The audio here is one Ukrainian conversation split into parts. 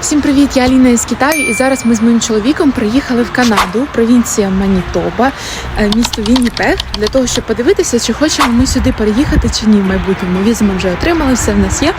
Всім привіт! Я Аліна із Китаю, і зараз ми з моїм чоловіком приїхали в Канаду, провінція Манітоба, е, місто Вінніпег, для того, щоб подивитися, чи хочемо ми сюди переїхати чи ні в майбутньому. Візу ми вже отримали, все в нас є.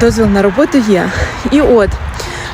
Дозвіл на роботу є. І от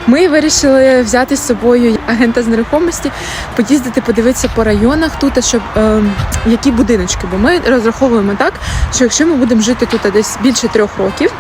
ми вирішили взяти з собою агента з нерухомості, поїздити, подивитися по районах тут, щоб е, які будиночки. Бо ми розраховуємо так, що якщо ми будемо жити тут десь більше трьох років.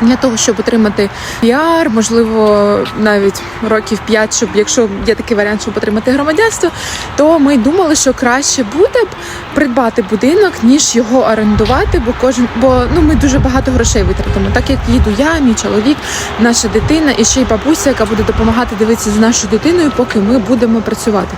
Для того, щоб отримати піар, можливо, навіть років 5, щоб якщо є такий варіант, щоб отримати громадянство, то ми думали, що краще буде б придбати будинок, ніж його орендувати, бо кожен, бо ну ми дуже багато грошей витратимо. Так як їду я, мій чоловік, наша дитина і ще й бабуся, яка буде допомагати дивитися за нашою дитиною, поки ми будемо працювати.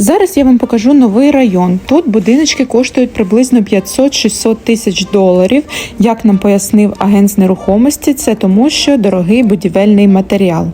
Зараз я вам покажу новий район. Тут будиночки коштують приблизно 500-600 тисяч доларів. Як нам пояснив агент з нерухомості, це тому, що дорогий будівельний матеріал.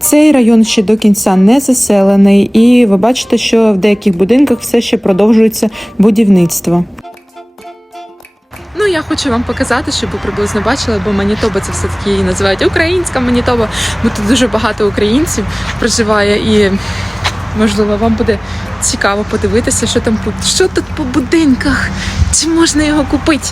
Цей район ще до кінця не заселений, і ви бачите, що в деяких будинках все ще продовжується будівництво. Ну, я хочу вам показати, щоб ви приблизно бачили, бо Манітоба це все таки її називають українська Манітоба, бо тут дуже багато українців проживає і можливо вам буде цікаво подивитися, що там що тут по будинках, чи можна його купити.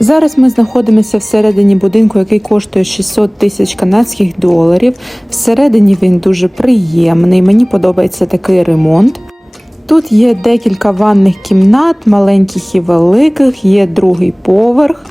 Зараз ми знаходимося всередині будинку, який коштує 600 тисяч канадських доларів. Всередині він дуже приємний. Мені подобається такий ремонт. Тут є декілька ванних кімнат, маленьких і великих, є другий поверх.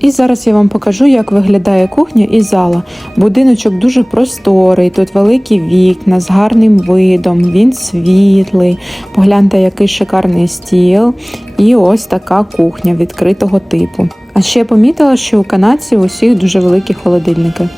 І зараз я вам покажу, як виглядає кухня і зала. Будиночок дуже просторий, тут великі вікна з гарним видом, він світлий. Погляньте, який шикарний стіл. І ось така кухня відкритого типу. А ще помітила, що у канадців усіх дуже великі холодильники.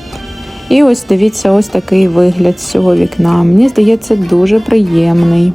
І ось дивіться, ось такий вигляд з цього вікна. Мені здається, дуже приємний.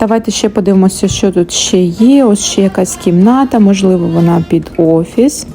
Давайте ще подивимося, що тут ще є. Ось ще якась кімната, можливо, вона під офіс.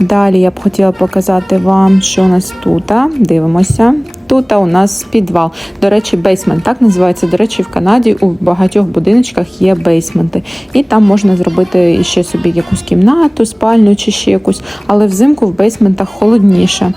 Далі я б хотіла показати вам, що у нас тут. Дивимося. Тут у нас підвал. До речі, бейсмент так називається. До речі, в Канаді у багатьох будиночках є бейсменти. І там можна зробити ще собі якусь кімнату, спальню чи ще якусь. Але взимку в бейсментах холодніше.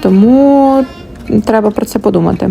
Тому треба про це подумати.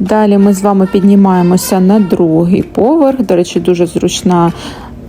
Далі ми з вами піднімаємося на другий поверх. До речі, дуже зручна.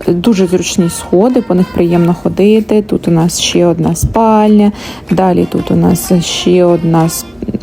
Дуже зручні сходи, по них приємно ходити. Тут у нас ще одна спальня. Далі тут у нас ще одна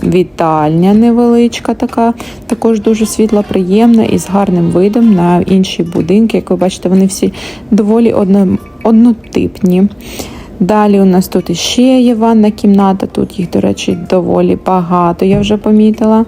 вітальня невеличка, така, також дуже світла, приємна і з гарним видом на інші будинки. Як ви бачите, вони всі доволі одно, однотипні. Далі у нас тут іще є ванна кімната, тут їх, до речі, доволі багато, я вже помітила.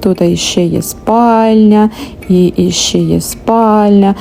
Тут іще є спальня, і іще є спальня.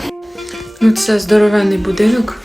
Ну, це здоровенний будинок.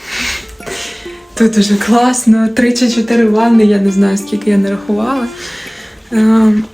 Тут дуже класно. Три чи чотири ванни, я не знаю, скільки я не рахувала. Ем,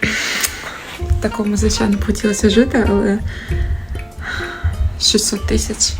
В такому, звичайно, хотілося жити, але 600 тисяч.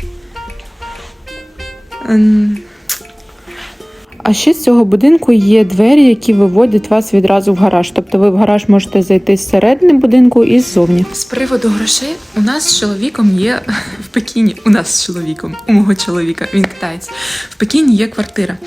А ще з цього будинку є двері, які виводять вас відразу в гараж. Тобто ви в гараж можете зайти зсередини будинку і ззовні. З приводу грошей у нас з чоловіком є в Пекіні. У нас з чоловіком, у мого чоловіка, він китаєць. В Пекіні є квартира.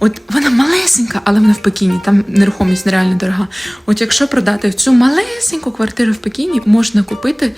От вона малесенька, але вона в Пекіні, там нерухомість нереально дорога. От якщо продати цю малесеньку квартиру в Пекіні, можна купити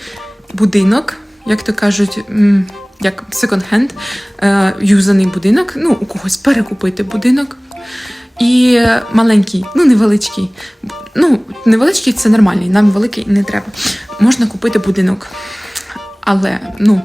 будинок, як то кажуть. Як секонд-хенд, е, юзаний будинок, ну, у когось перекупити будинок. І маленький, ну невеличкий. Ну, невеличкий це нормальний, нам великий не треба. Можна купити будинок. Але, ну,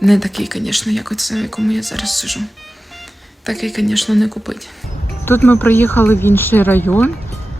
не такий, звісно, як оце, в якому я зараз сижу. Такий, звісно, не купить. Тут ми приїхали в інший район.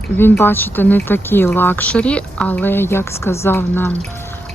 Він, бачите, не такий лакшері, але як сказав нам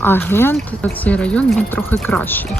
агент, цей район він трохи кращий.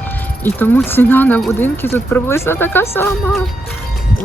І тому ціна на будинки тут приблизно така сама.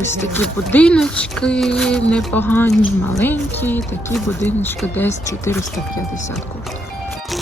Ось такі будиночки непогані, маленькі, такі будиночки десь 450 коштують.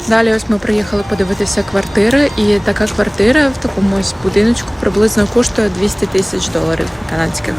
Далі ось ми приїхали подивитися квартири, і така квартира в такому ось будиночку приблизно коштує 200 тисяч доларів канадських.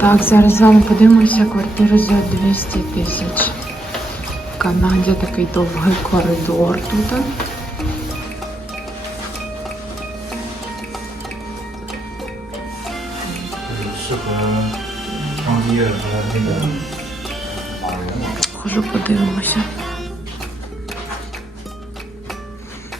Так, зараз з вами подивимося квартиру за 200 тисяч. В Канаді такий довгий коридор тут. Хожу подивимося.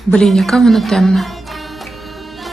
Блін, яка вона темна.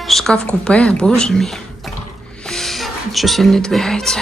Шкаф купе, боже мій. Щось він не двигається.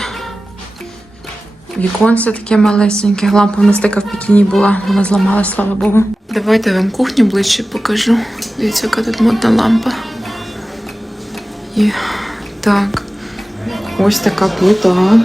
Віконце таке малесеньке. Лампа в нас така в пікіні була, вона зламалась, слава Богу. Давайте вам кухню ближче покажу. Дивіться, яка тут модна лампа. І так. Ось така плита.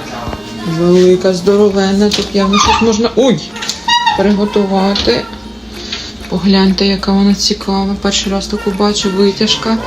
Велика, здоровенна. Тут явно щось можна. Ой! Приготувати. Погляньте, яка вона цікава. Перший раз таку бачу витяжка.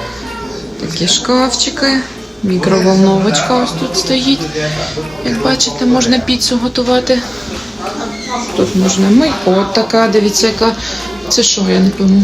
Такі шкафчики. Мікроволновочка ось тут стоїть. Як бачите, можна піцу готувати. Тут можна ми. От така, дивіться, яка. Це що, я не пойму.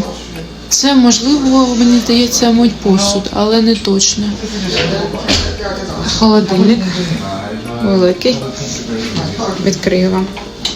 Це можливо, мені здається, мить посуд, але не точно. Холодильник великий. Відкрию вам.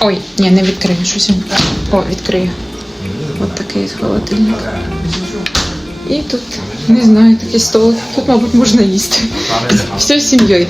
Ой, ні, не відкрию. Щось. О, відкрию. От такий холодильник. І тут, не знаю, такий стол. Тут, мабуть, можна їсти. Все з сім'єю.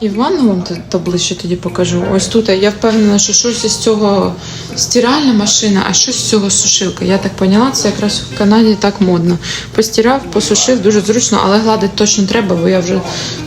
І вам то- ближче тоді покажу. Ось тут я впевнена, що щось із цього стиральна машина, а щось з цього сушилка. Я так поняла, це якраз в Канаді так модно. Постирав, посушив, дуже зручно, але гладити точно треба, бо я вже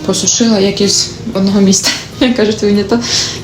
посушила як із одного міста. Я кажу, ти не то.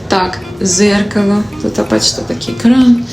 Так, зеркало. Тут, бачите, такий кран.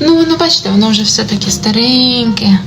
Ну, воно, бачите, воно вже все таке стареньке.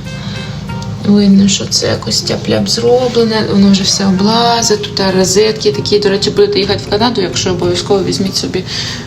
Видно, що це якось тяп-ляп зроблене, воно вже все облазить, тут розетки такі. До речі, будете їхати в Канаду, якщо обов'язково візьміть собі,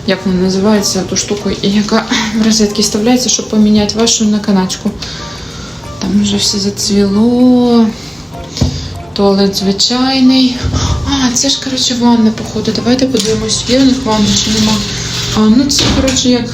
як вона називається, ту штуку, яка в розетки вставляється, щоб поміняти вашу на каначку. Там вже все зацвіло. Туалет звичайний. А, це ж, коротше, ванна, походу. Давайте подивимось, є в них ванна чи нема. А, ну це, коротше, як.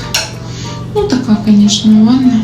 Ну, така, звісно, ванна.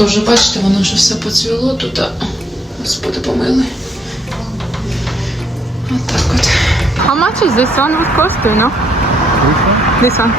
Тож, бачите, воно вже все поцвіло тут. Господи, помили. Отак от. How much is this one would cost, you know? This one.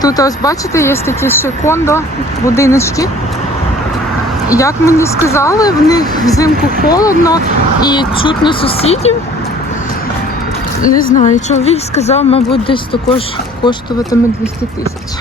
Тут ось бачите, є такі ще кондо, будиночки. Як мені сказали, в них взимку холодно і чутно сусідів. Не знаю, чоловік сказав, мабуть, десь також коштуватиме 200 тисяч.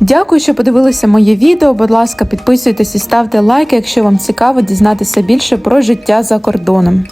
Дякую, що подивилися моє відео. Будь ласка, підписуйтесь і ставте лайки, якщо вам цікаво дізнатися більше про життя за кордоном.